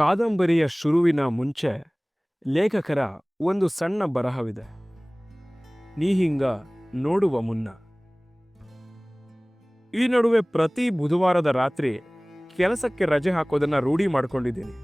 ಕಾದಂಬರಿಯ ಶುರುವಿನ ಮುಂಚೆ ಲೇಖಕರ ಒಂದು ಸಣ್ಣ ಬರಹವಿದೆ. ನೀ ಹಿಂಗ ನೋಡುವ ಮುನ್ನ. ಈ ನಡುವೆ ಪ್ರತಿ ಬುಧವಾರದ ರಾತ್ರಿ ಕೆಲಸಕ್ಕೆ ರಜೆ ಹಾಕೋದನ್ನ ರೂಢಿ ಮಾಡ್ಕೊಂಡಿದ್ದೀನಿ.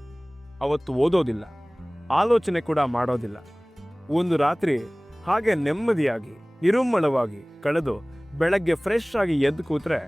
ಅವತ್ತು ಓದೋದಿಲ್ಲ, ಆಲೋಚನೆ ಕೂಡ ಮಾಡೋದಿಲ್ಲ. ಒಂದು ರಾತ್ರಿ ಹಾಗೆ ನೆಮ್ಮದಿಯಾಗಿ ನಿರುಮ್ಮಳವಾಗಿ ಕಳೆದು ಬೆಳಗ್ಗೆ ಫ್ರೆಶ್ ಆಗಿ ಎದ್ದು ಕೂತ್ರೆ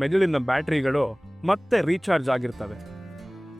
ಮೆದುಳಿನ ಬ್ಯಾಟರಿಗಳು ಮತ್ತೆ ರೀಚಾರ್ಜ್ ಆಗಿರ್ತವೆ.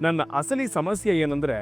ನನ್ನ ಅಸಲಿ ಸಮಸ್ಯೆ ಏನಂದ್ರೆ,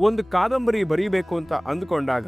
ಒಂದು ಕಾದಂಬರಿ ಬರೀಬೇಕು ಅಂತ ಅಂದುಕೊಂಡಾಗ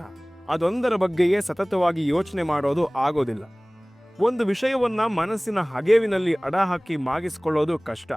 ಅದೊಂದರ ಬಗ್ಗೆಯೇ ಸತತವಾಗಿ ಯೋಚನೆ ಮಾಡೋದು ಆಗೋದಿಲ್ಲ. ಒಂದು ವಿಷಯವನ್ನ ಮನಸ್ಸಿನ ಹಗೆವಿನಲ್ಲಿ ಅಡ ಹಾಕಿ ಮಾಗಿಸ್ಕೊಳ್ಳೋದು ಕಷ್ಟ.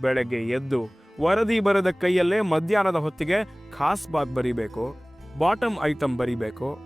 ಬೆಳಗ್ಗೆ ಎದ್ದು ವರದಿ ಬರದ ಕೈಯಲ್ಲೇ ಮಧ್ಯಾಹ್ನದ ಹೊತ್ತಿಗೆ ಖಾಸ್ ಬಾತ್ ಬರೀಬೇಕು, ಬಾಟಮ್ ಐಟಮ್ ಬರೀಬೇಕು,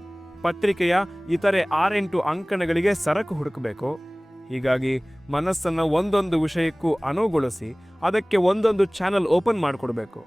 ಪತ್ರಿಕೆಯ ಇತರೆ ಆರೆಂಟು ಅಂಕಣಗಳಿಗೆ ಸರಕು ಹುಡುಕಬೇಕು ಹೀಗಾಗಿ ಮನಸ್ಸನ್ನು ಒಂದೊಂದು ವಿಷಯಕ್ಕೂ ಅನುಗೊಳಿಸಿ ಅದಕ್ಕೆ ಒಂದೊಂದು ಚಾನಲ್ ಓಪನ್ ಮಾಡಿಕೊಡ್ಬೇಕು.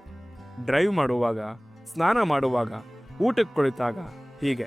ಡ್ರೈವ್ ಮಾಡುವಾಗ, ಸ್ನಾನ ಮಾಡುವಾಗ, ಊಟಕ್ಕೆ ಕುಳಿತಾಗ ಹೀಗೆ.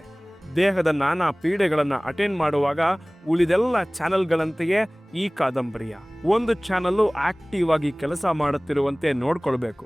ದೇಹದ ನಾನಾ ಪೀಡೆಗಳನ್ನು ಅಟೆಂಡ್ ಮಾಡುವಾಗ ಉಳಿದೆಲ್ಲ ಚಾನಲ್ಗಳಂತೆಯೇ ಈ ಕಾದಂಬರಿಯ. ಒಂದು ಚಾನಲ್ಲು ಆಕ್ಟಿವ್ ಆಗಿ ಕೆಲಸ ಮಾಡುತ್ತಿರುವಂತೆ ನೋಡ್ಕೊಳ್ಬೇಕು.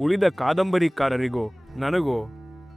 ಉಳಿದ ಕಾದಂಬರಿಕಾರರಿಗೂ, ನನಗೂ,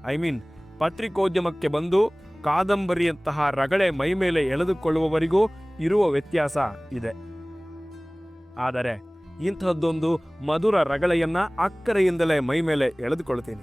ಐ ಮೀನ್, ಪತ್ರಿಕೋದ್ಯಮಕ್ಕೆ ಬಂದು ಕಾದಂಬರಿಯಂತಹ ರಗಳೆ ಮೈಮೇಲೆ ಎಳೆದುಕೊಳ್ಳುವವರಿಗೂ ಇರುವ ವ್ಯತ್ಯಾಸ ಇದೆ. ಆದರೆ ಇಂಥದ್ದೊಂದು ಮಧುರ ರಗಳೆಯನ್ನ ಅಕ್ಕರೆಯಿಂದಲೇ ಮೈಮೇಲೆ ಎಳೆದುಕೊಳ್ತೀನಿ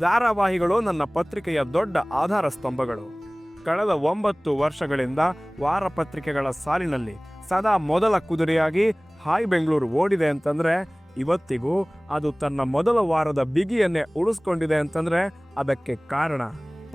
ಧಾರಾವಾಹಿಗಳು ನನ್ನ ಪತ್ರಿಕೆಯ ದೊಡ್ಡ ಆಧಾರ ಸ್ತಂಭಗಳು. ಕಳೆದ ಒಂಬತ್ತು ವರ್ಷಗಳಿಂದ ವಾರಪತ್ರಿಕೆಗಳ ಸಾಲಿನಲ್ಲಿ ಸದಾ ಮೊದಲ ಕುದುರೆಯಾಗಿ ಹಾಯ್ ಬೆಂಗಳೂರು ಓಡಿದೆ ಅಂತಂದ್ರೆ, ಇವತ್ತಿಗೂ ಅದು ತನ್ನ ಮೊದಲ ವಾರದ ಬಿಗಿಯನ್ನೇ ಉಳಿಸ್ಕೊಂಡಿದೆ ಅಂತಂದ್ರೆ ಅದಕ್ಕೆ ಕಾರಣ.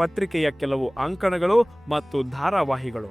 ಪತ್ರಿಕೆಯ ಕೆಲವು ಅಂಕಣಗಳು ಮತ್ತು ಧಾರಾವಾಹಿಗಳು.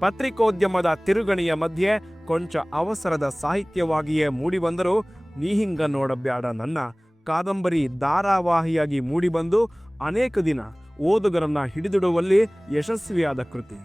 ಪತ್ರಿಕೋದ್ಯಮದ ತಿರುಗಣಿಯ ಮಧ್ಯೆ ಕೊಂಚ ಅವಸರದ ಸಾಹಿತ್ಯವಾಗಿಯೇ ಮೂಡಿಬಂದರೂ ನೀಹಿಂಗ ನೋಡಬ್ಯಾಡ ನನ್ನ. ಕಾದಂಬರಿ ಧಾರಾವಾಹಿಯಾಗಿ ಮೂಡಿಬಂದು ಅನೇಕ ದಿನ ಓದುಗರನ್ನ ಹಿಡಿದಿಡುವಲ್ಲಿ ಯಶಸ್ವಿಯಾದ ಕೃತಿ.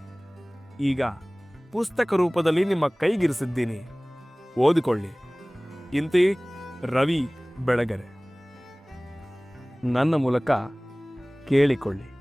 ಈಗ ಪುಸ್ತಕ ರೂಪದಲ್ಲಿ ನಿಮ್ಮ ಕೈಗಿರಿಸಿದ್ದೀನಿ. ಓದಿಕೊಳ್ಳಿ. ಇಂತಿ ರವಿ ಬೆಳಗೆರೆ. ನನ್ನ ಮೂಲಕ ಕೇಳಿಕೊಳ್ಳಿ.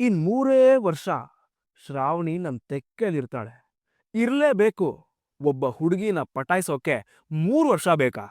ಇನ್ ಮೂರೇ ವರ್ಷ ಶ್ರಾವಣಿ ನನ್ನ ತೆಕ್ಕಲಿರ್ತಾಳೆ. ಇರಲೇಬೇಕು ಒಬ್ಬ ಹುಡುಗಿನ ಪಟಾಯಿಸೋಕೆ ಮೂರು ವರ್ಷ ಬೇಕಾ?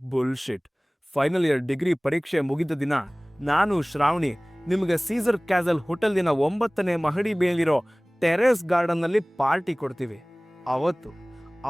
ಬುಲ್ಶಿಟ್. ಫೈನಲ್ ಇಯರ್ ಡಿಗ್ರಿ ಪರೀಕ್ಷೆ ಮುಗಿದ ದಿನ ನಾನು ಶ್ರಾವಣಿ, ನಿಮಗೆ ಸೀಸರ್ ಕ್ಯಾಸಲ್ ಹೋಟೆಲ್ ದಿನ ಒಂಬತ್ತನೇ ಮಹಡಿ ಮೇಲಿರೋ ಟೆರೇಸ್ ಗಾರ್ಡನ್ನಲ್ಲಿ ಪಾರ್ಟಿ ಕೊಡ್ತೀವಿ. ಅವತ್ತು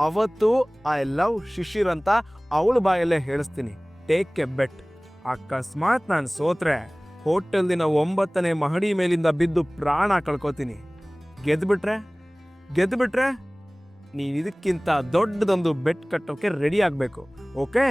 ಅವತ್ತು ಐ ಲವ್ ಶಿಶಿರ್ ಅಂತ ಅವಳ ಬಾಯಲ್ಲೇ ಹೇಳಿಸ್ತೀನಿ. Take a bet. ಅಕಸ್ಮಾತ್ ನಾನು ಸೋತ್ರೆ. ಹೋಟೆಲ್ ದಿನ ಒಂಬತ್ತನೇ ಮಹಡಿ ಮೇಲಿಂದ ಬಿದ್ದು ಪ್ರಾಣ ಕಳ್ಕೊತೀನಿ. ಗೆದ್ಬಿಟ್ರೆ? ಗೆದ್ಬಿಟ್ರೆ? ನೀನು ಇದಕ್ಕಿಂತ ದೊಡ್ಡದೊಂದು ಬೆಟ್ ಕಟ್ಟೋಕೆ ರೆಡಿ ಆಗಬೇಕು ಓಕೆ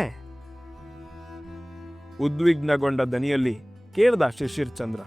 ಉದ್ವಿಗ್ನಗೊಂಡ ದನಿಯಲ್ಲಿ ಕೇಳ್ದ ಶಿಶಿರ್ ಚಂದ್ರ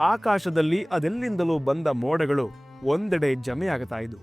ಆಕಾಶದಲ್ಲಿ ಅದೆಲ್ಲಿಂದಲೂ ಬಂದ ಮೋಡಗಳು ಒಂದೆಡೆ ಜಮೆಯಾಗ್ತಾ ಇದ್ವು.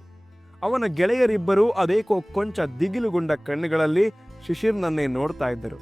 ಅವನ ಗೆಳೆಯರಿಬ್ಬರು ಅದೇಕೋ ಕೊಂಚ ದಿಗಿಲುಗೊಂಡ ಕಣ್ಣುಗಳಲ್ಲಿ ಶಿಶಿರ್ನನ್ನೇ ನೋಡ್ತಾ ಇದ್ದರು.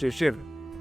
ಶಿಶಿರ್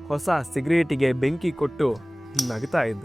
ಹೊಸ ಸಿಗರೇಟಿಗೆ ಬೆಂಕಿ ಕೊಟ್ಟು ನಗ್ತಾ ಇದ್ದ.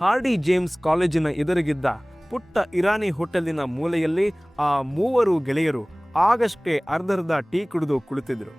ಹಾರ್ಡಿ ಜೇಮ್ಸ್ ಕಾಲೇಜಿನ ಎದುರಿಗಿದ್ದ ಪುಟ್ಟ ಇರಾನಿ ಹೋಟೆಲಿನ ಮೂಲೆಯಲ್ಲಿ ಆ ಮೂವರು ಗೆಳೆಯರು ಆಗಷ್ಟೇ ಅರ್ಧರ್ಧ ಟೀ ಕುಡಿದು ಕುಳಿತಿದ್ರು.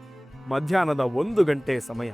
ಮಧ್ಯಾಹ್ನದ ಒಂದು ಗಂಟೆ ಸಮಯ.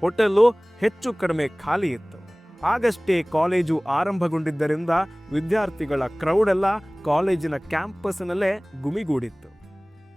ಹೋಟೆಲು ಹೆಚ್ಚು ಕಡಿಮೆ ಖಾಲಿ ಇತ್ತು. ಆಗಷ್ಟೇ ಕಾಲೇಜು ಆರಂಭಗೊಂಡಿದ್ದರಿಂದ ವಿದ್ಯಾರ್ಥಿಗಳ ಕ್ರೌಡೆಲ್ಲ ಕಾಲೇಜಿನ ಕ್ಯಾಂಪಸ್ನಲ್ಲೇ ಗುಮಿಗೂಡಿತ್ತು.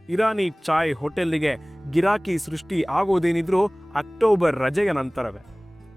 ಇರಾನಿ ಚಾಯ್ ಹೋಟೆಲ್ಲಿಗೆ ಗಿರಾಕಿ ಸೃಷ್ಟಿ ಆಗೋದೇನಿದ್ರೂ ಅಕ್ಟೋಬರ್ ರಜೆಯ ನಂತರವೇ.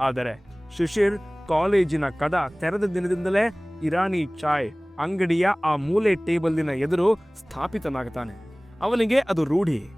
ಆದರೆ ಶಿಶಿರ್ ಕಾಲೇಜಿನ ಕದ ತೆರೆದ ದಿನದಿಂದಲೇ ಇರಾನಿ ಚಾಯ್ ಅಂಗಡಿಯ ಆ ಮೂಲೆ ಟೇಬಲ್ಲಿನ ಎದುರು ಸ್ಥಾಪಿತನಾಗುತ್ತಾನೆ ಅವನಿಗೆ ಅದು ರೂಢಿ.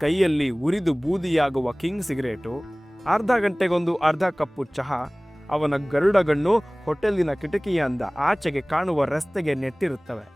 ಕೈಯಲ್ಲಿ ಉರಿದು ಬೂದಿಯಾಗುವ ಕಿಂಗ್ ಸಿಗರೇಟು, ಅರ್ಧ ಗಂಟೆಗೊಂದು ಅರ್ಧ ಕಪ್ಪು ಚಹಾ, ಅವನ ಗರುಡಗಣ್ಣು ಹೋಟೆಲಿನ ಕಿಟಕಿಯಿಂದ ಆಚೆಗೆ ಕಾಣುವ ರಸ್ತೆಗೆ ನೆಟ್ಟಿರುತ್ತವೆ.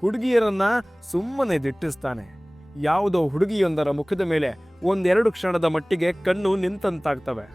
ಹುಡುಗಿಯರನ್ನ ಸುಮ್ಮನೆ ದಿಟ್ಟಿಸ್ತಾನೆ. ಯಾವುದೋ ಹುಡುಗಿಯೊಂದರ ಮುಖದ ಮೇಲೆ ಒಂದೆರಡು ಕ್ಷಣದ ಮಟ್ಟಿಗೆ ಕಣ್ಣು ನಿಂತಂತಾಗ್ತವೆ.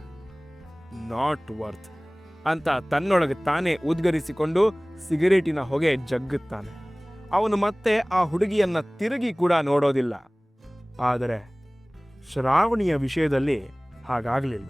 ನಾಟ್ ವರ್ತ್ ಅಂತ ತನ್ನೊಳಗೆ ತಾನೇ ಉದ್ಗರಿಸಿಕೊಂಡು ಸಿಗರೇಟಿನ ಹೊಗೆ ಜಗ್ಗುತ್ತಾನೆ. ಅವನು ಮತ್ತೆ ಆ ಹುಡುಗಿಯನ್ನ ತಿರುಗಿ ಕೂಡ ನೋಡೋದಿಲ್ಲ. ಆದರೆ ಶ್ರಾವಣಿಯ ವಿಷಯದಲ್ಲಿ ಹಾಗಾಗಲಿಲ್ಲ.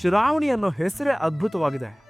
ಶ್ರಾವಣಿ ಅನ್ನೋ ಹೆಸರೇ ಅದ್ಭುತವಾಗಿದೆ.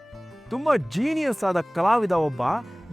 ತುಂಬಾ ಜೀನಿಯಸ್ ಆದ ಕಲಾವಿದ ಒಬ್ಬ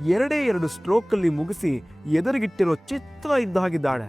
ಎರಡೇ ಎರಡು ಸ್ಟ್ರೋಕಲ್ಲಿ ಮುಗಿಸಿ ಎದುರಿಗಿಟ್ಟಿರೋ ಚಿತ್ರ ಇದ್ದ ಹಾಗಿದ್ದಾಳೆ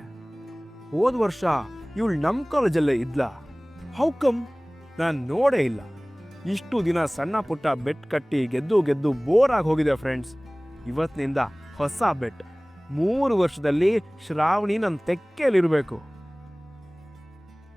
ಹೋದ ವರ್ಷ ಇವಳು ನಮ್ಮ ಕಾಲೇಜಲ್ಲೇ ಇದ್ಲ. ಹೌಕಮ್ ನಾನು ನೋಡೇ ಇಲ್ಲ. ಇಷ್ಟು ದಿನ ಸಣ್ಣ ಪುಟ್ಟ ಬೆಟ್ ಕಟ್ಟಿ ಗೆದ್ದು ಗೆದ್ದು ಬೋರ್ ಆಗಿ ಹೋಗಿದೆ ಫ್ರೆಂಡ್ಸ್ ಇವತ್ತಿನಿಂದ ಹೊಸ ಬೆಟ್. ಮೂರು ವರ್ಷದಲ್ಲಿ ಶ್ರಾವಣಿ ನನ್ನ ತೆಕ್ಕೆಯಲ್ಲಿರಬೇಕು.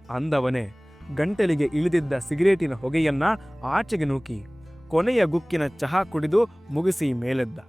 ಅಂದವನೇ ಗಂಟಲಿಗೆ ಇಳಿದಿದ್ದ ಸಿಗರೇಟಿನ ಹೊಗೆಯನ್ನ ಆಚೆಗೆ ನೂಕಿ, ಕೊನೆಯ ಗುಕ್ಕಿನ ಚಹಾ ಕುಡಿದು ಮುಗಿಸಿ ಮೇಲೆದ್ದ.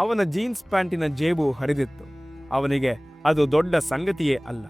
ಅವನ ಜೀನ್ಸ್ ಪ್ಯಾಂಟಿನ ಜೇಬು ಹರಿದಿತ್ತು. ಅವನಿಗೆ ಅದು ದೊಡ್ಡ ಸಂಗತಿಯೇ ಅಲ್ಲ.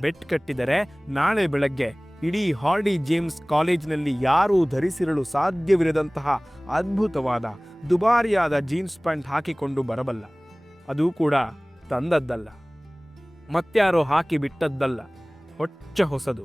ಬೆಟ್ ಕಟ್ಟಿದರೆ ನಾಳೆ ಬೆಳಗ್ಗೆ ಇಡೀ ಹಾರ್ಡಿ ಜೇಮ್ಸ್ ಕಾಲೇಜಿನಲ್ಲಿ ಯಾರೂ ಧರಿಸಿರಲು ಸಾಧ್ಯವಿರದಂತಹ ಅದ್ಭುತವಾದ, ದುಬಾರಿಯಾದ ಜೀನ್ಸ್ ಪ್ಯಾಂಟ್ ಹಾಕಿಕೊಂಡು ಬರಬಲ್ಲ. ಅದು ಕೂಡ ತಂದದ್ದಲ್ಲ. ಮತ್ಯಾರೋ ಹಾಕಿ ಬಿಟ್ಟದ್ದಲ್ಲ. ಹೊಚ್ಚ ಹೊಸದು.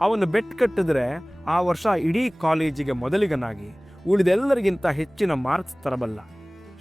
ಅವನು ಬೆಟ್ ಕಟ್ಟಿದ್ರೆ ಆ ವರ್ಷ ಇಡೀ ಕಾಲೇಜಿಗೆ ಮೊದಲಿಗನಾಗಿ ಉಳಿದೆಲ್ಲರಿಗಿಂತ ಹೆಚ್ಚಿನ ಮಾರ್ಕ್ಸ್ ತರಬಲ್ಲ.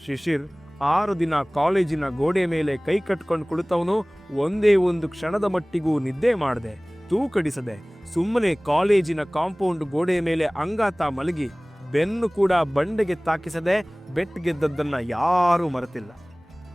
ಶಿಶಿರ್ ಆರು ದಿನ ಕಾಲೇಜಿನ ಗೋಡೆ ಮೇಲೆ ಕೈ ಕಟ್ಕೊಂಡು ಕುಳಿತವನು ಒಂದೇ ಒಂದು ಕ್ಷಣದ ಮಟ್ಟಿಗೂ ನಿದ್ದೆ ಮಾಡದೆ, ತೂಕಡಿಸದೆ, ಸುಮ್ಮನೆ ಕಾಲೇಜಿನ ಕಾಂಪೌಂಡ್ ಗೋಡೆ ಮೇಲೆ ಅಂಗಾತ ಮಲಗಿ ಬೆನ್ನು ಕೂಡ ಬಂಡೆಗೆ ತಾಕಿಸದೆ ಬೆಟ್ ಗೆದ್ದದ್ದನ್ನ ಯಾರೂ ಮರೆತಿಲ್ಲ.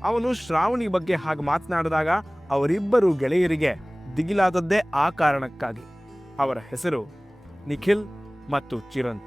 ಅವನು ಶ್ರಾವಣಿ ಬಗ್ಗೆ ಹಾಗೆ ಮಾತನಾಡಿದಾಗ ಅವರಿಬ್ಬರು ಗೆಳೆಯರಿಗೆ ದಿಗಿಲಾದದ್ದೇ ಆ ಕಾರಣಕ್ಕಾಗಿ. ಅವರ ಹೆಸರು ನಿಖಿಲ್ ಮತ್ತು ಚಿರಂತ್.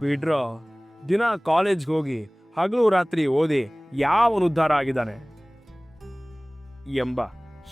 ಬಿಡ್ರೋ. ದಿನ ಕಾಲೇಜ್ಗೆ ಹೋಗಿ ಹಗಲು ರಾತ್ರಿ ಓದಿ ಯಾವನು ಉದ್ಧಾರ ಆಗಿದ್ದಾನೆ? ಎಂಬ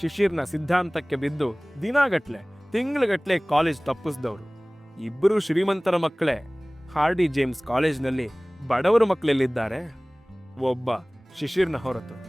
ಶಿಶಿರ್ನ ಸಿದ್ಧಾಂತಕ್ಕೆ ಬಿದ್ದು ದಿನಗಟ್ಲೆ, ತಿಂಗಳಗಟ್ಲೆ ಕಾಲೇಜ್ ತಪ್ಪಿಸಿದವರು. ಇಬ್ಬರು ಶ್ರೀಮಂತರ ಮಕ್ಕಳೇ, ಹಾರ್ಡಿ ಜೇಮ್ಸ್ ಕಾಲೇಜ್ನಲ್ಲಿ ಬಡವರ ಮಕ್ಕಳೆಲ್ಲಿದ್ದಾರೆ ಒಬ್ಬ ಶಿಶಿರ್ನ ಹೊರತು.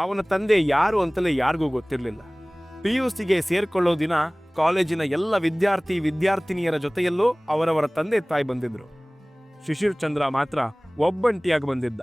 ಅವನ ತಂದೆ ಯಾರು ಅಂತಲೇ ಯಾರಿಗೂ ಗೊತ್ತಿರಲಿಲ್ಲ. ಪಿ ಯು ಸಿಗೆ ಸೇರ್ಕೊಳ್ಳೋ ದಿನ ಕಾಲೇಜಿನ ಎಲ್ಲ ವಿದ್ಯಾರ್ಥಿ, ವಿದ್ಯಾರ್ಥಿನಿಯರ ಜೊತೆಯಲ್ಲೂ ಅವರವರ ತಂದೆ ತಾಯಿ ಬಂದಿದ್ರು. ಶಿಶಿರ್ ಚಂದ್ರ ಮಾತ್ರ ಒಬ್ಬಂಟಿಯಾಗಿ ಬಂದಿದ್ದ.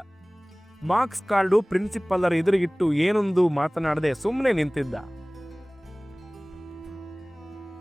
ಮಾರ್ಕ್ಸ್ ಕಾರ್ಡು ಪ್ರಿನ್ಸಿಪಾಲರ ಎದುರಿಗಿಟ್ಟು ಏನೊಂದು ಮಾತನಾಡದೆ ಸುಮ್ಮನೆ ನಿಂತಿದ್ದ.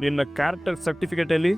ನಿನ್ನ ಕ್ಯಾರೆಕ್ಟರ್ ಸರ್ಟಿಫಿಕೇಟಲ್ಲಿ?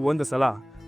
ಒಂದು ಸಲ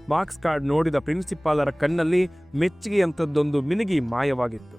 ಮಾರ್ಕ್ಸ್ ಕಾರ್ಡ್ ನೋಡಿದ ಪ್ರಿನ್ಸಿಪಾಲರ ಕಣ್ಣಲ್ಲಿ ಮೆಚ್ಚುಗೆ ಅಂತದ್ದೊಂದು ಮಿನುಗಿ ಮಾಯವಾಗಿತ್ತು.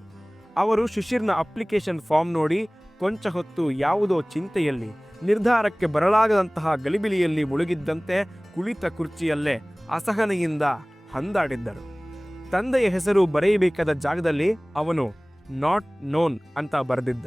ಅವರು ಶಿಶಿರ್ನ ಅಪ್ಲಿಕೇಶನ್ ಫಾರ್ಮ್ ನೋಡಿ ಕೊಂಚ ಹೊತ್ತು ಯಾವುದೋ ಚಿಂತೆಯಲ್ಲಿ ನಿರ್ಧಾರಕ್ಕೆ ಬರಲಾಗದಂತಹ ಗಲಿಬಿಲಿಯಲ್ಲಿ ಮುಳುಗಿದ್ದಂತೆ ಕುಳಿತ ಕುರ್ಚಿಯಲ್ಲೇ ಅಸಹನೆಯಿಂದ ಹಂದಾಡಿದ್ದರು ತಂದೆಯ ಹೆಸರು ಬರೆಯಬೇಕಾದ ಜಾಗದಲ್ಲಿ ಅವನು ನಾಟ್ ನೋನ್ ಅಂತ ಬರೆದಿದ್ದ.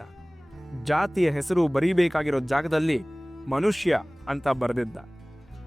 ಜಾತಿಯ ಹೆಸರು ಬರೀಬೇಕಾಗಿರೋ ಜಾಗದಲ್ಲಿ ಮನುಷ್ಯ ಅಂತ ಬರೆದಿದ್ದ.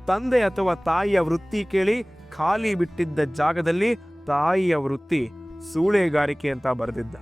ತಂದೆ ಅಥವಾ ತಾಯಿಯ ವೃತ್ತಿ ಕೇಳಿ ಖಾಲಿ ಬಿಟ್ಟಿದ್ದ ಜಾಗದಲ್ಲಿ ತಾಯಿಯ ವೃತ್ತಿ ಸೂಳೆಗಾರಿಕೆ ಅಂತ ಬರೆದಿದ್ದ.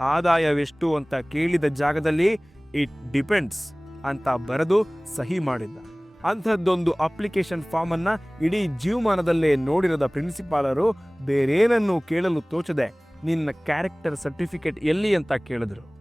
ಆದಾಯವೆಷ್ಟು ಅಂತ ಕೇಳಿದ ಜಾಗದಲ್ಲಿ ಇಟ್ ಡಿಪೆಂಡ್ಸ್ ಅಂತ ಬರೆದು ಸಹಿ ಮಾಡಿದ್ದ. ಅಂಥದ್ದೊಂದು ಅಪ್ಲಿಕೇಶನ್ ಫಾರ್ಮ್ ಅನ್ನ ಇಡೀ ಜೀವಮಾನದಲ್ಲೇ ನೋಡಿರದ ಪ್ರಿನ್ಸಿಪಾಲರು ಬೇರೇನನ್ನು ಕೇಳಲು ತೋಚದೆ ನಿನ್ನ ಕ್ಯಾರೆಕ್ಟರ್ ಸರ್ಟಿಫಿಕೇಟ್ ಎಲ್ಲಿ ಅಂತ ಕೇಳಿದ್ರು.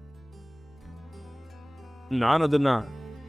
ನಾನದನ್ನ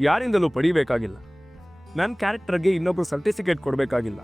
ಯಾರಿಂದಲೂ ಪಡಿಬೇಕಾಗಿಲ್ಲ. ನನ್ನ ಕ್ಯಾರೆಕ್ಟರ್ಗೆ ಇನ್ನೊಬ್ರು ಸರ್ಟಿಫಿಕೇಟ್ ಕೊಡಬೇಕಾಗಿಲ್ಲ.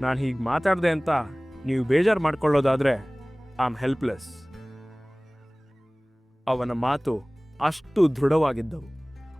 ನಾನು ಹೀಗೆ ಮಾತಾಡಿದೆ ಅಂತ ನೀವು ಬೇಜಾರು ಮಾಡ್ಕೊಳ್ಳೋದಾದ್ರೆ ಐ ಆಮ್ ಹೆಲ್ಪ್ಲೆಸ್ ಅವನ ಮಾತು ಅಷ್ಟು ದೃಢವಾಗಿದ್ದವು.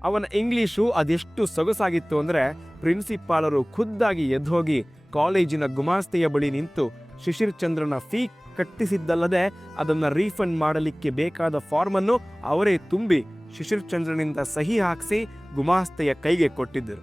ಅವನ ಇಂಗ್ಲೀಷು ಅದೆಷ್ಟು ಸೊಗಸಾಗಿತ್ತು ಅಂದರೆ ಪ್ರಿನ್ಸಿಪಾಲರು ಖುದ್ದಾಗಿ ಎದ್ದೋಗಿ ಕಾಲೇಜಿನ ಗುಮಾಸ್ತೆಯ ಬಳಿ ನಿಂತು ಶಿಶಿರ್ ಚಂದ್ರನ ಫೀ ಕಟ್ಟಿಸಿದ್ದಲ್ಲದೆ ಅದನ್ನು ರೀಫಂಡ್ ಮಾಡಲಿಕ್ಕೆ ಬೇಕಾದ ಫಾರ್ಮನ್ನು ಅವರೇ ತುಂಬಿ ಶಿಶಿರ್ ಚಂದ್ರನಿಂದ ಸಹಿ ಹಾಕಿಸಿ ಗುಮಾಸ್ತೆಯ ಕೈಗೆ ಕೊಟ್ಟಿದ್ದರು.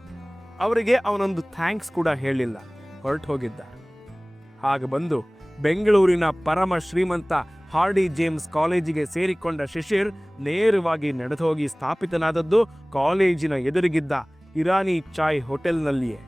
ಅವರಿಗೆ ಅವನೊಂದು ಥ್ಯಾಂಕ್ಸ್ ಕೂಡ ಹೇಳಿಲ್ಲ ಹೊರಟು ಹೋಗಿದ್ದ. ಹಾಗೆ ಬಂದು ಬೆಂಗಳೂರಿನ ಪರಮ ಶ್ರೀಮಂತ ಹಾರ್ಡಿ ಜೇಮ್ಸ್ ಕಾಲೇಜಿಗೆ ಸೇರಿಕೊಂಡ ಶಿಶಿರ್ ನೇರವಾಗಿ ನಡೆದೋಗಿ ಸ್ಥಾಪಿತನಾದದ್ದು ಕಾಲೇಜಿನ ಎದುರಿಗಿದ್ದ ಇರಾನಿ ಚಾಯ್ ಹೋಟೆಲ್ನಲ್ಲಿಯೇ.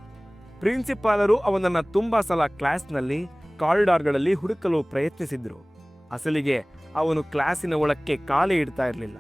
ಪ್ರಿನ್ಸಿಪಾಲರು ಅವನನ್ನು ತುಂಬ ಸಲ ಕ್ಲಾಸ್ನಲ್ಲಿ, ಕಾರಿಡಾರ್ಗಳಲ್ಲಿ ಹುಡುಕಲು ಪ್ರಯತ್ನಿಸಿದ್ರು. ಅಸಲಿಗೆ ಅವನು ಕ್ಲಾಸಿನ ಒಳಕ್ಕೆ ಕಾಲೇ ಇಡ್ತಾ ಇರಲಿಲ್ಲ.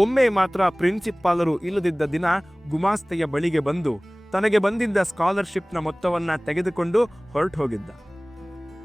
ಒಮ್ಮೆ ಮಾತ್ರ ಪ್ರಿನ್ಸಿಪಾಲರು ಇಲ್ಲದಿದ್ದ ದಿನ ಗುಮಾಸ್ತೆಯ ಬಳಿಗೆ ಬಂದು ತನಗೆ ಬಂದಿದ್ದ ಸ್ಕಾಲರ್ಶಿಪ್ನ ಮೊತ್ತವನ್ನ ತೆಗೆದುಕೊಂಡು ಹೊರಟು ಹೋಗಿದ್ದ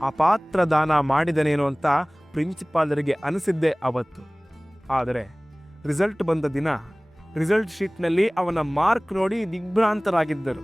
ಅಪಾತ್ರ ದಾನ ಮಾಡಿದನೇನೋ ಅಂತ ಪ್ರಿನ್ಸಿಪಾಲರಿಗೆ ಅನಿಸಿದ್ದೇ ಅವತ್ತು. ಆದರೆ ರಿಸಲ್ಟ್ ಬಂದ ದಿನ ರಿಸಲ್ಟ್ ಶೀಟ್ನಲ್ಲಿ ಅವನ ಮಾರ್ಕ್ ನೋಡಿ ದಿಗ್ಭ್ರಾಂತರಾಗಿದ್ದರು.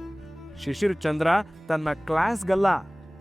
ಶಿಶಿರ್ ಚಂದ್ರ ತನ್ನ ಕ್ಲಾಸ್ಗಲ್ಲ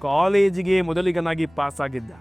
ಕಾಲೇಜಿಗೆ ಮೊದಲಿಗನಾಗಿ ಪಾಸ್ ಆಗಿದ್ದ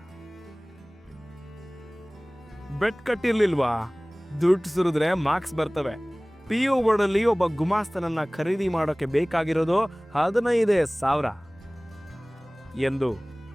ಬೆಟ್ ಕಟ್ಟಿರ್ಲಿಲ್ವಾ? ದುಡ್ಡು ಸುರಿದ್ರೆ ಮಾರ್ಕ್ಸ್ ಬರ್ತವೆ. ಪಿ ಯು ಬೋರ್ಡಲ್ಲಿ ಒಬ್ಬ ಗುಮಾಸ್ತನನ್ನ ಖರೀದಿ ಮಾಡೋಕೆ ಬೇಕಾಗಿರೋದು ಹದಿನೈದೇ ಸಾವಿರ. ಎಂದು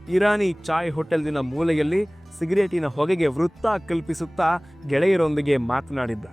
ಇರಾನಿ ಚಾಯ್ ಹೋಟೆಲ್ನ ಮೂಲೆಯಲ್ಲಿ ಸಿಗರೇಟಿನ ಹೊಗೆಗೆ ವೃತ್ತ ಕಲ್ಪಿಸುತ್ತಾ ಗೆಳೆಯರೊಂದಿಗೆ ಮಾತನಾಡಿದ್ದ.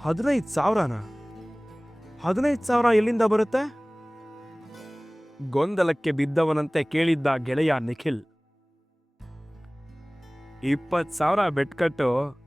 ಹದಿನೈದು ಸಾವಿರನ? ಹದಿನೈದು ಸಾವಿರ ಎಲ್ಲಿಂದ ಬರುತ್ತೆ? ಗೊಂದಲಕ್ಕೆ ಬಿದ್ದವನಂತೆ ಕೇಳಿದ್ದ ಗೆಳೆಯ ನಿಖಿಲ್. ಇಪ್ಪತ್ತು ಸಾವಿರ ಬೆಟ್ಕಟ್ಟು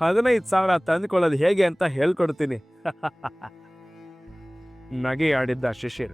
ಹದಿನೈದು ಸಾವಿರ ತಂದುಕೊಳ್ಳೋದು ಹೇಗೆ ಅಂತ ಹೇಳ್ಕೊಡ್ತೀನಿ. ನಗೆ ಆಡಿದ್ದ ಶಿಶಿರ್.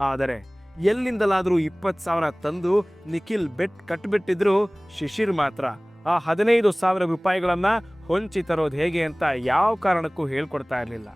ಆದರೆ ಎಲ್ಲಿಂದಲಾದರೂ ಇಪ್ಪತ್ತು ಸಾವಿರ ತಂದು ನಿಖಿಲ್ ಬೆಟ್ ಕಟ್ಬಿಟ್ಟಿದ್ರು ಶಿಶಿರ್ ಮಾತ್ರ. ಆ ಹದಿನೈದು ಸಾವಿರ ರೂಪಾಯಿಗಳನ್ನು ಹೊಂಚಿ ತರೋದು ಹೇಗೆ ಅಂತ ಯಾವ ಕಾರಣಕ್ಕೂ ಹೇಳ್ಕೊಡ್ತಾ ಇರಲಿಲ್ಲ.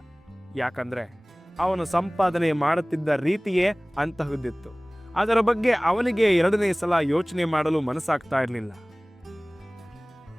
ಯಾಕಂದ್ರೆ ಅವನು ಸಂಪಾದನೆ ಮಾಡುತ್ತಿದ್ದ ರೀತಿಯೇ ಅಂತಹದ್ದಿತ್ತು ಅದರ ಬಗ್ಗೆ ಅವನಿಗೆ ಎರಡನೇ ಸಲ ಯೋಚನೆ ಮಾಡಲು ಮನಸ್ಸಾಗ್ತಾ ಇರಲಿಲ್ಲ.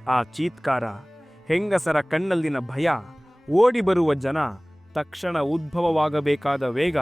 ಆ ಚೀತ್ಕಾರ, ಹೆಂಗಸರ ಕಣ್ಣಲ್ಲಿನ ಭಯ, ಓಡಿ ಬರುವ ಜನ, ತಕ್ಷಣ ಉದ್ಭವವಾಗಬೇಕಾದ ವೇಗ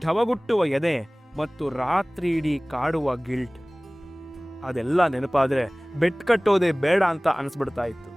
ಢವಗುಟ್ಟುವ ಎದೆ ಮತ್ತು ರಾತ್ರಿ ಇಡೀ ಕಾಡುವ ಗಿಲ್ಟ್. ಅದೆಲ್ಲ ನೆನಪಾದರೆ ಬೆಟ್ ಕಟ್ಟೋದೇ ಬೇಡ ಅಂತ ಅನಿಸ್ಬಿಡ್ತಾ ಇತ್ತು.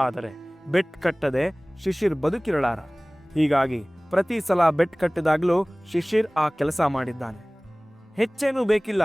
ಆದರೆ ಬೆಟ್ ಕಟ್ಟದೆ ಶಿಶಿರ್ ಬದುಕಿರಲಾರ. ಹೀಗಾಗಿ ಪ್ರತಿ ಸಲ ಬೆಟ್ ಕಟ್ಟಿದಾಗಲೂ ಶಿಶಿರ್ ಆ ಕೆಲಸ ಮಾಡಿದ್ದಾನೆ. ಹೆಚ್ಚೇನೂ ಬೇಕಿಲ್ಲ.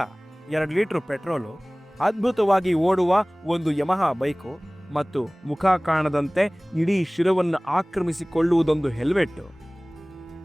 ಎರಡು ಲೀಟರ್ ಪೆಟ್ರೋಲು, ಅದ್ಭುತವಾಗಿ ಓಡುವ ಒಂದು ಯಮಹ ಬೈಕು ಮತ್ತು ಮುಖ ಕಾಣದಂತೆ ಇಡೀ ಶಿರವನ್ನು ಆಕ್ರಮಿಸಿಕೊಳ್ಳುವುದೊಂದು ಹೆಲ್ಮೆಟ್ಟು.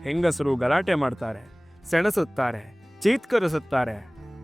ಹೆಂಗಸರು ಗಲಾಟೆ ಮಾಡ್ತಾರೆ, ಸೆಣಸುತ್ತಾರೆ ಚೀತ್ಕರಿಸುತ್ತಾರೆ.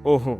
ಓಹೋ,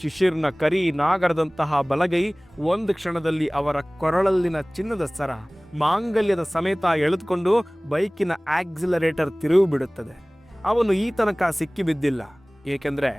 ಶಿಶಿರ್ನ ಕರಿ ನಾಗರದಂತಹ ಬಲಗೈ ಒಂದು ಕ್ಷಣದಲ್ಲಿ ಅವರ ಕೊರಳಲ್ಲಿನ ಚಿನ್ನದ ಸರ ಮಾಂಗಲ್ಯದ ಸಮೇತ ಎಳೆದುಕೊಂಡು ಬೈಕಿನ ಆಕ್ಸಿಲರೇಟರ್ ತಿರುವು ಬಿಡುತ್ತದೆ ಅವನು ಈ ತನಕ ಸಿಕ್ಕಿಬಿದ್ದಿಲ್ಲ. ಏಕೆಂದರೆ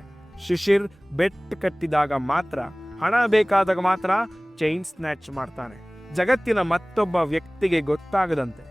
ಶಿಶಿರ್ ಬೆಟ್ ಕಟ್ಟಿದಾಗ ಮಾತ್ರ, ಹಣ ಬೇಕಾದಾಗ ಮಾತ್ರ ಚೈನ್ ಸ್ನ್ಯಾಚ್ ಮಾಡ್ತಾನೆ. ಜಗತ್ತಿನ ಮತ್ತೊಬ್ಬ ವ್ಯಕ್ತಿಗೆ ಗೊತ್ತಾಗದಂತೆ.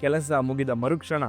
ಕೆಲಸ ಮುಗಿದ ಮರುಕ್ಷಣ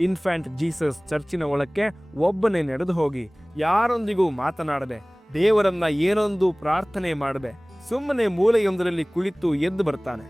ಇನ್ಫ್ಯಾಂಟ್ ಜೀಸಸ್ ಚರ್ಚಿನ ಒಳಕ್ಕೆ ಒಬ್ಬನೇ ನಡೆದು ಹೋಗಿ ಯಾರೊಂದಿಗೂ ಮಾತನಾಡದೆ ದೇವರನ್ನ ಏನೊಂದು ಪ್ರಾರ್ಥನೆ ಮಾಡದೆ ಸುಮ್ಮನೆ ಮೂಲೆಯೊಂದರಲ್ಲಿ ಕುಳಿತು ಎದ್ದು ಬರ್ತಾನೆ.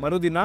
ಮರುದಿನ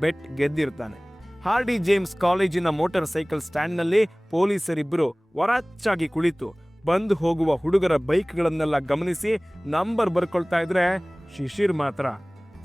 ಬೆಟ್ ಗೆದ್ದಿರ್ತಾನೆ. ಹಾರ್ಡಿ ಜೇಮ್ಸ್ ಕಾಲೇಜಿನ ಮೋಟಾರ್ ಸೈಕಲ್ ಸ್ಟ್ಯಾಂಡ್ನಲ್ಲಿ ಪೊಲೀಸರಿಬ್ಬರು ವರಾಚಾಗಿ ಕುಳಿತು ಬಂದು ಹೋಗುವ ಹುಡುಗರ ಬೈಕ್ಗಳನ್ನೆಲ್ಲ ಗಮನಿಸಿ ನಂಬರ್ ಬರ್ಕೊಳ್ತಾ ಇದ್ರೆ ಶಿಶಿರ್ ಮಾತ್ರ.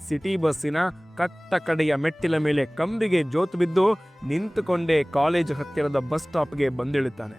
ಸಿಟಿ ಬಸ್ಸಿನ ಕಟ್ಟ ಕಡೆಯ ಮೆಟ್ಟಿಲ ಮೇಲೆ ಕಂಬಿಗೆ ಜೋತು ಬಿದ್ದು ನಿಂತುಕೊಂಡೇ ಕಾಲೇಜ್ ಹತ್ತಿರದ ಬಸ್ ಸ್ಟಾಪ್ಗೆ ಬಂದಿಳಿತಾನೆ.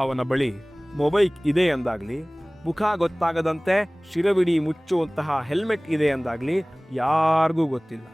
ಅವನ ಬಳಿ ಮೊಬೈಲ್ ಇದೆ ಎಂದಾಗ್ಲಿ ಮುಖ ಗೊತ್ತಾಗದಂತೆ ಶಿರವಿಡಿ ಮುಚ್ಚುವಂತಹ ಹೆಲ್ಮೆಟ್ ಇದೆ ಎಂದಾಗ್ಲಿ ಯಾರಿಗೂ ಗೊತ್ತಿಲ್ಲ.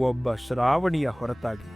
ಒಬ್ಬ ಶ್ರಾವಣಿಯ ಹೊರತಾಗಿ,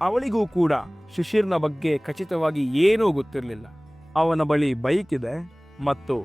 ಅವಳಿಗೂ ಕೂಡ ಶಿಶಿರ್ನ ಬಗ್ಗೆ ಖಚಿತವಾಗಿ ಏನೂ ಗೊತ್ತಿರಲಿಲ್ಲ. ಅವನ ಬಳಿ ಬೈಕ್ ಇದೆ ಮತ್ತು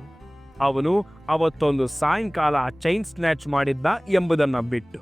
ಅವನು ಅವತ್ತೊಂದು ಸಾಯಂಕಾಲ ಚೈನ್ ಸ್ನ್ಯಾಚ್ ಮಾಡಿದ್ದ ಎಂಬುದನ್ನ ಬಿಟ್ಟು.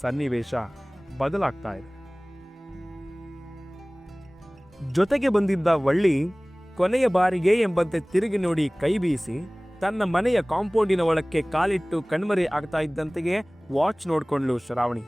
ಸನ್ನಿವೇಶ ಬದಲಾಗ್ತಾ ಇದೆ. ಜೊತೆಗೆ ಬಂದಿದ್ದ ವಳ್ಳಿ ಕೊನೆಯ ಬಾರಿಗೆ ಎಂಬಂತೆ ತಿರುಗಿ ನೋಡಿ ಕೈ ಬೀಸಿ ತನ್ನ ಮನೆಯ ಕಾಂಪೌಂಡಿನ ಒಳಕ್ಕೆ ಕಾಲಿಟ್ಟು ಕಣ್ಮರೆ ಆಗ್ತಾ ಇದ್ದಂತೆಯೇ ವಾಚ್ ನೋಡ್ಕೊಂಡ್ಲು ಶ್ರಾವಣಿ.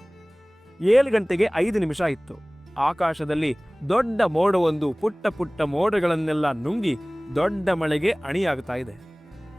ಏಳು ಗಂಟೆಗೆ ಐದು ನಿಮಿಷ ಇತ್ತು. ಆಕಾಶದಲ್ಲಿ ದೊಡ್ಡ ಮೋಡವೊಂದು ಪುಟ್ಟ ಪುಟ್ಟ ಮೋಡಗಳನ್ನೆಲ್ಲ ನುಂಗಿ ದೊಡ್ಡ ಮಳೆಗೆ ಅಣಿಯಾಗ್ತಾ ಇದೆ.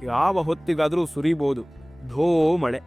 ಯಾವ ಹೊತ್ತಿಗಾದರೂ ಸುರಿಬಹುದು ಧೋ ಮಳೆ.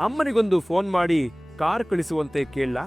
ಅಮ್ಮನಿಗೊಂದು ಫೋನ್ ಮಾಡಿ ಕಾರ್ ಕಳಿಸುವಂತೆ ಕೇಳಲ್ಲ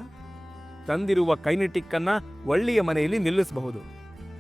ತಂದಿರುವ ಕೈನೆಟಿಕ್ ಅನ್ನ ಒಳ್ಳೆಯ ಮನೆಯಲ್ಲಿ ನಿಲ್ಲಿಸಬಹುದು.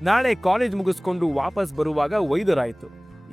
ನಾಳೆ ಕಾಲೇಜ್ ಮುಗಿಸ್ಕೊಂಡು ವಾಪಸ್ ಬರುವಾಗ ವೈದ್ಯರಾಯಿತು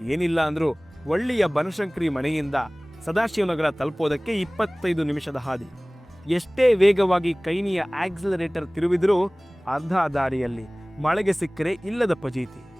ಏನಿಲ್ಲ ಅಂದರೂ ಒಳ್ಳೆಯ ಬನಶಂಕರಿ ಮನೆಯಿಂದ ಸದಾಶಿವನಗರ ತಲುಪೋದಕ್ಕೆ ಇಪ್ಪತ್ತೈದು ನಿಮಿಷದ ಹಾದಿ. ಎಷ್ಟೇ ವೇಗವಾಗಿ ಕೈನಿಯ ಆಕ್ಸಿಲರೇಟರ್ ತಿರುವಿದರೂ ಅರ್ಧ ದಾರಿಯಲ್ಲಿ ಮಳೆಗೆ ಸಿಕ್ಕರೆ ಇಲ್ಲದ ಪಜೀತಿ.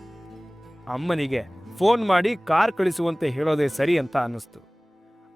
ಅಮ್ಮನಿಗೆ ಫೋನ್ ಮಾಡಿ ಕಾರ್ ಕಳಿಸುವಂತೆ ಹೇಳೋದೇ ಸರಿ ಅಂತ ಅನ್ನಿಸ್ತು.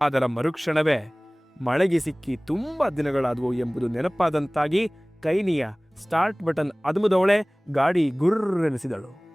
ಅದರ ಮರುಕ್ಷಣವೇ ಮಳೆಗೆ ಸಿಕ್ಕಿ ತುಂಬ ದಿನಗಳಾದವು ಎಂಬುದು ನೆನಪಾದಂತಾಗಿ ಕೈನಿಯ ಸ್ಟಾರ್ಟ್ ಬಟನ್ ಅದುಮದವಳೆ ಗಾಡಿ ಗುರ್ರೆನಿಸಿದಳು.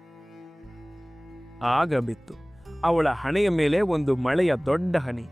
ಆಗ ಬಿತ್ತು. ಅವಳ ಹಣೆಯ ಮೇಲೆ ಒಂದು ಮಳೆಯ ದೊಡ್ಡ ಹನಿ.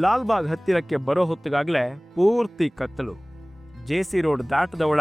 ಲಾಲ್ಬಾಗ್ ಹತ್ತಿರಕ್ಕೆ ಬರೋ ಹೊತ್ತಿಗಾಗಲೇ ಪೂರ್ತಿ ಕತ್ತಲು. ಜೆಸಿ ರೋಡ್ ದಾಟದವಳ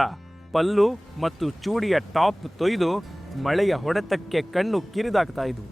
ಪಲ್ಲು ಮತ್ತು ಚೂಡಿಯ ಟಾಪ್ ತೊಯ್ದು ಮಳೆಯ ಹೊಡೆತಕ್ಕೆ ಕಣ್ಣು ಕಿರಿದಾಗ್ತಾ ಇದ್ವು.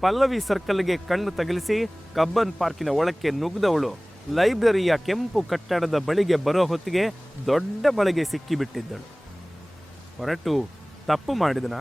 ಪಲ್ಲವಿ ಸರ್ಕಲ್ಗೆ ಕಣ್ಣು ತಗಲಿಸಿ ಕಬ್ಬನ್ ಪಾರ್ಕಿನ ಒಳಕ್ಕೆ ನುಗ್ಗದವಳು ಲೈಬ್ರರಿಯ ಕೆಂಪು ಕಟ್ಟಡದ ಬಳಿಗೆ ಬರೋ ಹೊತ್ತಿಗೆ ದೊಡ್ಡ ಮಳೆಗೆ ಸಿಕ್ಕಿಬಿಟ್ಟಿದ್ದಳು. ಹೊರಟು ತಪ್ಪು ಮಾಡಿದನ?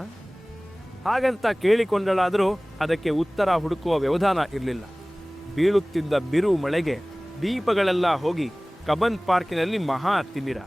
ಹಾಗಂತ ಕೇಳಿಕೊಂಡಳಾದರೂ ಅದಕ್ಕೆ ಉತ್ತರ ಹುಡುಕುವ ವ್ಯವಧಾನ ಇರಲಿಲ್ಲ. ಬೀಳುತ್ತಿದ್ದ ಬಿರು ಮಳೆಗೆ ದೀಪಗಳೆಲ್ಲ ಹೋಗಿ ಕಬನ್ ಪಾರ್ಕಿನಲ್ಲಿ ಮಹಾ ತಿಮಿರ.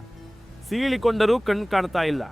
ಸೀಳಿಕೊಂಡರೂ ಕಣ್ ಕಾಣ್ತಾ ಇಲ್ಲ.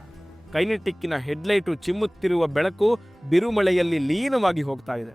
ಕೈನೆಟಿಕ್ಕಿನ ಹೆಡ್ಲೈಟು ಚಿಮ್ಮುತ್ತಿರುವ ಬೆಳಕು ಬಿರುಮಳೆಯಲ್ಲಿ ಲೀನವಾಗಿ ಹೋಗ್ತಾ ಇದೆ.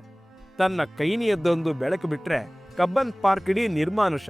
ತನ್ನ ಕೈನಿಯದ್ದೊಂದು ಬೆಳಕು ಬಿಟ್ಟರೆ ಕಬ್ಬನ್ ಪಾರ್ಕ್ ಇಡೀ ನಿರ್ಮಾನುಷ.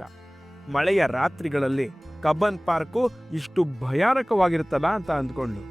ಮಳೆಯ ರಾತ್ರಿಗಳಲ್ಲಿ ಕಬ್ಬನ್ ಪಾರ್ಕು ಇಷ್ಟು ಭಯಾನಕವಾಗಿರುತ್ತಲ್ಲ ಅಂತ ಅಂದ್ಕೊಂಡು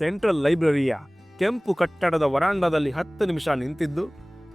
ಸೆಂಟ್ರಲ್ ಲೈಬ್ರರಿಯ ಕೆಂಪು ಕಟ್ಟಡದ ವರಾಂಡದಲ್ಲಿ ಹತ್ತು ನಿಮಿಷ ನಿಂತಿದ್ದು,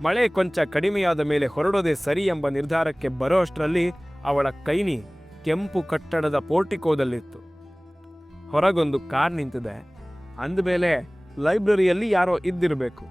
ಮಳೆ ಕೊಂಚ ಕಡಿಮೆಯಾದ ಮೇಲೆ ಹೊರಡೋದೇ ಸರಿ ಎಂಬ ನಿರ್ಧಾರಕ್ಕೆ ಬರೋ ಅಷ್ಟರಲ್ಲಿ ಅವಳ ಕೈನಿ ಕೆಂಪು ಕಟ್ಟಡದ ಪೋರ್ಟಿಕೋದಲ್ಲಿತ್ತು. ಹೊರಗೊಂದು ಕಾರ್ ನಿಂತಿದೆ. ಅಂದಮೇಲೆ ಲೈಬ್ರರಿಯಲ್ಲಿ ಯಾರೋ ಇದ್ದಿರಬೇಕು.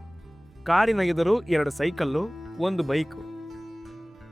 ಕಾರಿನ ಎದುರು ಎರಡು ಸೈಕಲ್ಲು, ಒಂದು ಬೈಕು.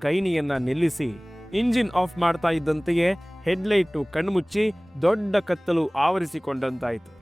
ಕೈನಿಯನ್ನ ನಿಲ್ಲಿಸಿ ಇಂಜಿನ್ ಆಫ್ ಮಾಡ್ತಾ ಇದ್ದಂತೆಯೇ ಹೆಡ್ಲೈಟು ಕಣ್ಮುಚ್ಚಿ ದೊಡ್ಡ ಕತ್ತಲು ಆವರಿಸಿಕೊಂಡಂತಾಯಿತು.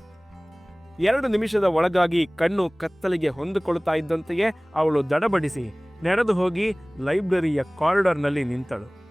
ಎರಡು ನಿಮಿಷದ ಒಳಗಾಗಿ ಕಣ್ಣು ಕತ್ತಲಿಗೆ ಹೊಂದಿಕೊಳ್ತಾ ಇದ್ದಂತೆಯೇ ಅವಳು ದಡಬಡಿಸಿ ನಡೆದು ಹೋಗಿ ಲೈಬ್ರರಿಯ ಕಾರಿಡಾರ್ನಲ್ಲಿ ನಿಂತಳು.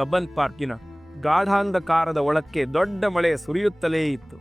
ಕಬ್ಬನ್ ಪಾರ್ಕಿನ ಗಾಢಾಂಧಕಾರದ ಒಳಕ್ಕೆ ದೊಡ್ಡ ಮಳೆ ಸುರಿಯುತ್ತಲೇ ಇತ್ತು.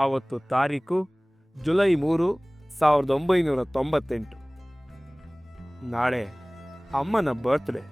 ಆವತ್ತು ತಾರೀಕು ಜುಲೈ ಮೂರು, ಸಾವಿರದ ಒಂಬೈನೂರ ತೊಂಬತ್ತೆಂಟು. ನಾಳೆ ಅಮ್ಮನ ಬರ್ತ್ಡೇ.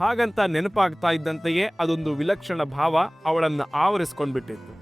ಹಾಗಂತ ನೆನಪಾಗ್ತಾ ಇದ್ದಂತೆಯೇ ಅದೊಂದು ವಿಲಕ್ಷಣ ಭಾವ ಅವಳನ್ನು ಆವರಿಸ್ಕೊಂಡ್ಬಿಟ್ಟಿತ್ತು.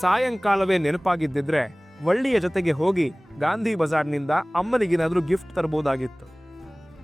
ಸಾಯಂಕಾಲವೇ ನೆನಪಾಗಿದ್ದಿದ್ರೆ ವಳ್ಳಿಯ ಜೊತೆಗೆ ಹೋಗಿ ಗಾಂಧಿ ಬಜಾರ್ನಿಂದ ಅಮ್ಮನಿಗೇನಾದರೂ ಗಿಫ್ಟ್ ತರಬಹುದಾಗಿತ್ತು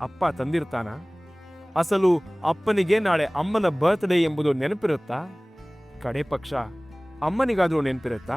ಅಪ್ಪ ತಂದಿರ್ತಾನ? ಅಸಲು ಅಪ್ಪನಿಗೆ ನಾಳೆ ಅಮ್ಮನ ಬರ್ತ್ಡೇ ಎಂಬುದು ನೆನಪಿರುತ್ತಾ? ಕಡೆ ಪಕ್ಷ, ಅಮ್ಮನಿಗಾದರೂ ನೆನಪಿರುತ್ತಾ?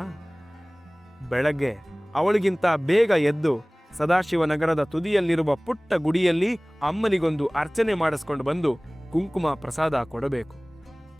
ಬೆಳಗ್ಗೆ ಅವಳಿಗಿಂತ ಬೇಗ ಎದ್ದು ಸದಾಶಿವನಗರದ ತುದಿಯಲ್ಲಿರುವ ಪುಟ್ಟ ಗುಡಿಯಲ್ಲಿ ಅಮ್ಮನಿಗೊಂದು ಅರ್ಚನೆ ಮಾಡಿಸ್ಕೊಂಡು ಬಂದು ಕುಂಕುಮ ಪ್ರಸಾದ ಕೊಡಬೇಕು.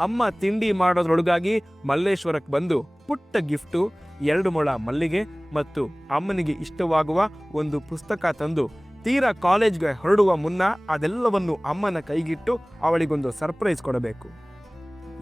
ಅಮ್ಮ ತಿಂಡಿ ಮಾಡೋದ್ರೊಳಗಾಗಿ ಮಲ್ಲೇಶ್ವರಕ್ಕೆ ಬಂದು ಪುಟ್ಟ ಗಿಫ್ಟು ಎರಡು ಮೊಳ ಮಲ್ಲಿಗೆ ಮತ್ತು ಅಮ್ಮನಿಗೆ ಇಷ್ಟವಾಗುವ ಒಂದು ಪುಸ್ತಕ ತಂದು ತೀರಾ ಕಾಲೇಜ್ಗೆ ಹೊರಡುವ ಮುನ್ನ ಅದೆಲ್ಲವನ್ನು ಅಮ್ಮನ ಕೈಗಿಟ್ಟು ಅವಳಿಗೊಂದು ಸರ್ಪ್ರೈಸ್ ಕೊಡಬೇಕು.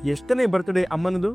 ಎಷ್ಟನೇ ಬರ್ತ್ಡೇ ಅಮ್ಮನದು?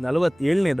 ನಲವತ್ತೇಳನೇದ?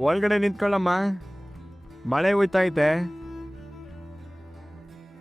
ಒಳಗಡೆ ನಿಂತ್ಕೊಳ್ಳಮ್ಮ. ಮಳೆ ಹೋಯ್ತೈತೆ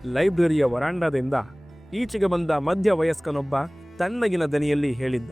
ಲೈಬ್ರರಿಯ ವರಾಂಡದಿಂದ ಈಚೆಗೆ ಬಂದ ಮಧ್ಯ ವಯಸ್ಕನೊಬ್ಬ ತಣ್ಣಗಿನ ದನಿಯಲ್ಲಿ ಹೇಳಿದ್ದ.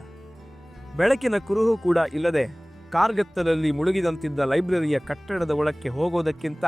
ಬೆಳಕಿನ ಕುರುಹು ಕೂಡ ಇಲ್ಲದೆ ಕಾರ್ಗತ್ತಲಲ್ಲಿ ಮುಳುಗಿದಂತಿದ್ದ ಲೈಬ್ರರಿಯ ಕಟ್ಟಡದ ಒಳಕ್ಕೆ ಹೋಗೋದಕ್ಕಿಂತ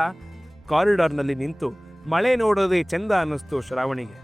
ಕಾರಿಡಾರ್ನಲ್ಲಿ ನಿಂತು ಮಳೆ ನೋಡೋದೇ ಚೆಂದ ಅನ್ನಿಸ್ತು ಶ್ರಾವಣಿಗೆ.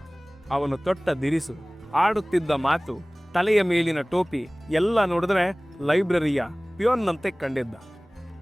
ಅವನು ತೊಟ್ಟ ದಿರಿಸು ಆಡುತ್ತಿದ್ದ ಮಾತು, ತಲೆಯ ಮೇಲಿನ ಟೋಪಿ ಎಲ್ಲ ನೋಡಿದ್ರೆ ಲೈಬ್ರರಿಯ ಪ್ಯೋನ್ನಂತೆ ಕಂಡಿದ್ದ.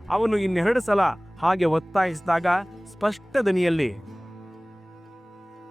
ಅವನು ಇನ್ನೆರಡು ಸಲ ಹಾಗೆ ಒತ್ತಾಯಿಸಿದಾಗ ಸ್ಪಷ್ಟ ದನಿಯಲ್ಲಿ,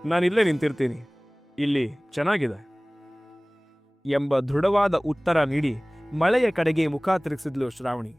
ನಾನಿಲ್ಲೇ ನಿಂತಿರ್ತೀನಿ. ಇಲ್ಲಿ ಚೆನ್ನಾಗಿದೆ ಎಂಬ ದೃಢವಾದ ಉತ್ತರ ನೀಡಿ ಮಳೆಯ ಕಡೆಗೆ ಮುಖ ತಿರುಗಿಸಿದ್ಲು ಶ್ರಾವಣಿ.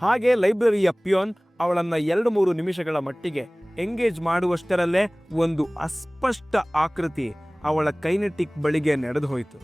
ಹಾಗೆ ಲೈಬ್ರರಿಯ ಪ್ಯೋನ್ ಅವಳನ್ನ ಎರಡು ಮೂರು ನಿಮಿಷಗಳ ಮಟ್ಟಿಗೆ ಎಂಗೇಜ್ ಮಾಡುವಷ್ಟರಲ್ಲೇ ಒಂದು ಅಸ್ಪಷ್ಟ ಆಕೃತಿ ಅವಳ ಕೈನೆಟಿಕ್ ಬಳಿಗೆ ನಡೆದು ಹೋಯಿತು.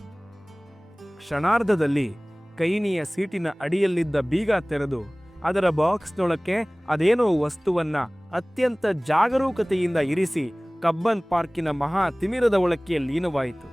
ಕ್ಷಣಾರ್ಧದಲ್ಲಿ ಕೈನಿಯ ಸೀಟಿನ ಅಡಿಯಲ್ಲಿದ್ದ ಬೀಗ ತೆರೆದು ಅದರ ಬಾಕ್ಸ್ನೊಳಕ್ಕೆ ಅದೇನೋ ವಸ್ತುವನ್ನ ಅತ್ಯಂತ ಜಾಗರೂಕತೆಯಿಂದ ಇರಿಸಿ ಕಬ್ಬನ್ ಪಾರ್ಕಿನ ಮಹಾ ತಿಮಿರದ ಒಳಕ್ಕೆ ಲೀನವಾಯಿತು.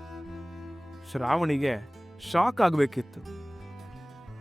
ಶ್ರಾವಣಿಗೆ ಶಾಕ್ ಆಗಬೇಕಿತ್ತು.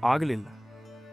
ಆಗಲಿಲ್ಲ.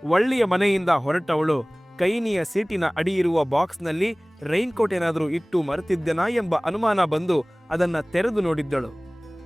ಒಳ್ಳೆಯ ಮನೆಯಿಂದ ಹೊರಟವಳು ಕೈನಿಯ ಸೀಟಿನ ಅಡಿ ಇರುವ ಬಾಕ್ಸ್ನಲ್ಲಿ ರೈನ್ಕೋಟ್ ಏನಾದರೂ ಇಟ್ಟು ಮರೆತಿದ್ದೆನಾ ಎಂಬ ಅನುಮಾನ ಬಂದು ಅದನ್ನು ತೆರೆದು ನೋಡಿದ್ದಳು.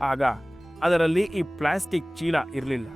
ಆಗ ಅದರಲ್ಲಿ ಈ ಪ್ಲಾಸ್ಟಿಕ್ ಚೀಲ ಇರಲಿಲ್ಲ.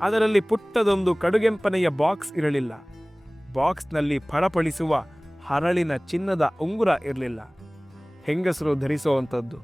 ಅದರಲ್ಲಿ ಪುಟ್ಟದೊಂದು ಕಡುಗೆಂಪನೆಯ ಬಾಕ್ಸ್ ಇರಲಿಲ್ಲ. ಬಾಕ್ಸ್ನಲ್ಲಿ ಫಳಫಳಿಸುವ ಹರಳಿನ ಚಿನ್ನದ ಉಂಗುರ ಇರಲಿಲ್ಲ. ಹೆಂಗಸರು ಧರಿಸುವಂಥದ್ದು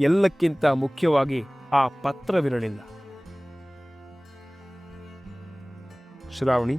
ಎಲ್ಲಕ್ಕಿಂತ ಮುಖ್ಯವಾಗಿ ಆ ಪತ್ರವಿರಲಿಲ್ಲ. ಶ್ರಾವಣಿ,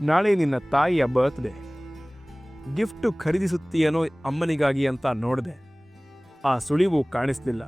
ನಾಳೆ ನಿನ್ನ ತಾಯಿಯ ಬರ್ತ್ಡೇ ಗಿಫ್ಟು ಖರೀದಿಸುತ್ತೀಯನೋ ಅಮ್ಮನಿಗಾಗಿ ಅಂತ ನೋಡಿದೆ. ಆ ಸುಳಿವು ಕಾಣಿಸ್ಲಿಲ್ಲ.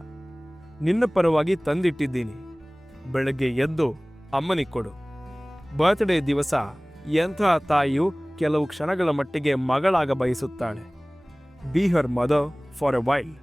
ನಿನ್ನ ಪರವಾಗಿ ತಂದಿಟ್ಟಿದ್ದೀನಿ. ಬೆಳಗ್ಗೆ ಎದ್ದು ಅಮ್ಮನಿಗೆ ಕೊಡು. ಬರ್ತ್ಡೇ ದಿವಸ ಎಂಥ ತಾಯಿಯು ಕೆಲವು ಕ್ಷಣಗಳ ಮಟ್ಟಿಗೆ ಮಗಳಾಗ ಬಯಸುತ್ತಾಳೆ. Be her mother for a while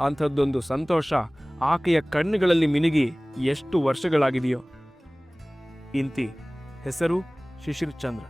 ಅಂಥದ್ದೊಂದು ಸಂತೋಷ ಆಕೆಯ ಕಣ್ಣುಗಳಲ್ಲಿ ಮಿನುಗಿ ಎಷ್ಟು ವರ್ಷಗಳಾಗಿದೆಯೋ. ಇಂತಿ. ಹೆಸರು ಶಿಶಿರ್ ಚಂದ್ರ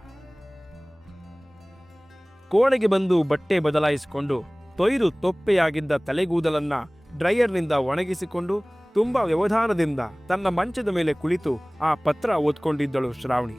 ಕೋಣೆಗೆ ಬಂದು ಬಟ್ಟೆ ಬದಲಾಯಿಸಿಕೊಂಡು ತೊಯ್ದು ತೊಪ್ಪೆಯಾಗಿದ್ದ ತಲೆಗೂದಲನ್ನ ಡ್ರೈಯರ್ನಿಂದ ಒಣಗಿಸಿಕೊಂಡು ತುಂಬಾ ವ್ಯವಧಾನದಿಂದ ತನ್ನ ಮಂಚದ ಮೇಲೆ ಕುಳಿತು ಆ ಪತ್ರ ಓದ್ಕೊಂಡಿದ್ದಳು ಶ್ರಾವಣಿ.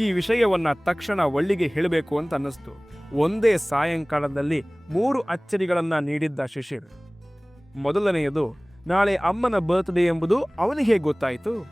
ಈ ವಿಷಯವನ್ನ ತಕ್ಷಣ ಒಳ್ಳಿಗೆ ಹೇಳಬೇಕು ಅಂತ ಅನ್ನಿಸ್ತು. ಒಂದೇ ಸಾಯಂಕಾಲದಲ್ಲಿ ಮೂರು ಅಚ್ಚರಿಗಳನ್ನ ನೀಡಿದ್ದ ಶಿಶಿರ್. ಮೊದಲನೆಯದು, ನಾಳೆ ಅಮ್ಮನ ಬರ್ತ್ಡೇ ಎಂಬುದು ಅವನಿಗೆ ಗೊತ್ತಾಯಿತು.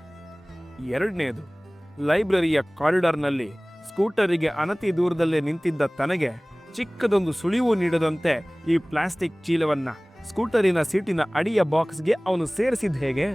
ಎರಡನೆಯದು ಲೈಬ್ರರಿಯ ಕಾರಿಡಾರ್ನಲ್ಲಿ ಸ್ಕೂಟರಿಗೆ ಅನತಿ ದೂರದಲ್ಲೇ ನಿಂತಿದ್ದ ತನಗೆ ಚಿಕ್ಕದೊಂದು ಸುಳಿವು ನೀಡದಂತೆ ಈ ಪ್ಲಾಸ್ಟಿಕ್ ಚೀಲವನ್ನ ಸ್ಕೂಟರಿನ ಸೀಟಿನ ಅಡಿಯ ಬಾಕ್ಸ್ಗೆ ಅವನು ಸೇರಿಸಿದ ಹೇಗೆ?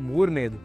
ಮೂರನೇದು.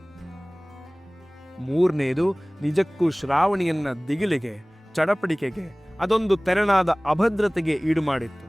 ಮೂರನೇದು ನಿಜಕ್ಕೂ ಶ್ರಾವಣಿಯನ್ನ ದಿಗಿಲಿಗೆ, ಚಡಪಡಿಕೆಗೆ, ಅದೊಂದು ತೆರನಾದ ಅಭದ್ರತೆಗೆ ಈಡು ಮಾಡಿತ್ತು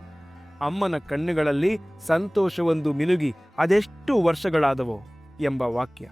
ಅಮ್ಮನ ಕಣ್ಣುಗಳಲ್ಲಿ ಸಂತೋಷವೊಂದು ಮಿನುಗಿ, ಅದೆಷ್ಟು ವರ್ಷಗಳಾದವೋ ಎಂಬ ವಾಕ್ಯ.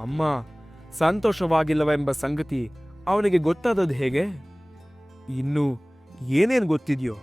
ಅಮ್ಮ ಸಂತೋಷವಾಗಿಲ್ಲವೆಂಬ ಸಂಗತಿ ಅವನಿಗೆ ಗೊತ್ತಾದದ್ದು ಹೇಗೆ? ಇನ್ನು ಏನೇನು ಗೊತ್ತಿದೆಯೋ?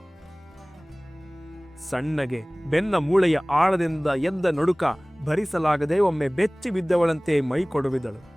ಸಣ್ಣಗೆ ಬೆನ್ನ ಮೂಳೆಯ ಆಳದಿಂದ ಎದ್ದ ನಡುಕ ಭರಿಸಲಾಗದೆ ಒಮ್ಮೆ ಬೆಚ್ಚಿ ಬಿದ್ದವಳಂತೆ ಮೈ ಕೊಡುವಿದಳು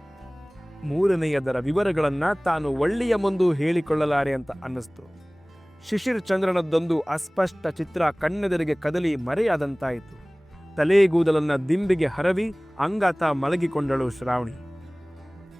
ಮೂರನೆಯದರ ವಿವರಗಳನ್ನ ತಾನು ಒಳ್ಳೆಯ ಮುಂದು ಹೇಳಿಕೊಳ್ಳಲಾರೆ ಅಂತ ಅನ್ನಿಸ್ತು. ಶಿಶಿರ್ ಚಂದ್ರನದ್ದೊಂದು ಅಸ್ಪಷ್ಟ ಚಿತ್ರ ಕಣ್ಣೆದರಿಗೆ ಕದಲಿ ಮರೆಯಾದಂತಾಯಿತು. ತಲೆಗೂದಲನ್ನ ದಿಂಬಿಗೆ ಹರವಿ ಅಂಗಾತ ಮಲಗಿಕೊಂಡಳು ಶ್ರಾವಣಿ.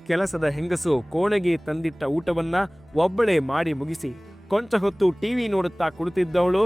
ಕೆಲಸದ ಹೆಂಗಸು ಕೋಣೆಗೆ ತಂದಿಟ್ಟ ಊಟವನ್ನ ಒಬ್ಬಳೇ ಮಾಡಿ ಮುಗಿಸಿ ಕೊಂಚ ಹೊತ್ತು ಟಿವಿ ನೋಡುತ್ತಾ ಕುಳಿತಿದ್ದವಳು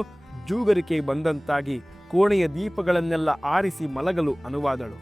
ಜೂಗರಿಕೆ ಬಂದಂತಾಗಿ ಕೋಣೆಯ ದೀಪಗಳನ್ನೆಲ್ಲ ಆರಿಸಿ ಮಲಗಲು ಅನುವಾದಳು.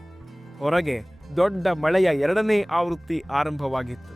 ಹೊರಗೆ ದೊಡ್ಡ ಮಳೆಯ ಎರಡನೇ ಆವೃತ್ತಿ ಆರಂಭವಾಗಿತ್ತು.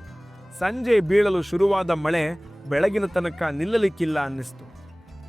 ಸಂಜೆ ಬೀಳಲು ಶುರುವಾದ ಮಳೆ ಬೆಳಗಿನ ತನಕ ನಿಲ್ಲಲಿಕ್ಕಿಲ್ಲ ಅನ್ನಿಸ್ತು.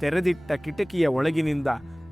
ತೆರೆದಿಟ್ಟ ಕಿಟಕಿಯ ಒಳಗಿನಿಂದ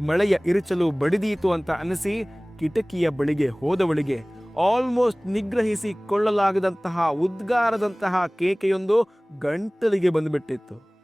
ಮಳೆಯ ಇರುಚಲು ಬಡಿದೀತು ಅಂತ ಅನಿಸಿ ಕಿಟಕಿಯ ಬಳಿಗೆ ಹೋದವಳಿಗೆ ಆಲ್ಮೋಸ್ಟ್ ನಿಗ್ರಹಿಸಿಕೊಳ್ಳಲಾಗದಂತಹ ಉದ್ಗಾರದಂತಹ ಕೇಕೆಯೊಂದು ಗಂಟಲಿಗೆ ಬಂದುಬಿಟ್ಟಿತ್ತು.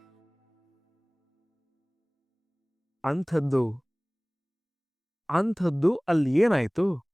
ಅಂಥದ್ದು ಅಂಥದ್ದು ಅಲ್ಲಿ ಏನಾಯಿತು?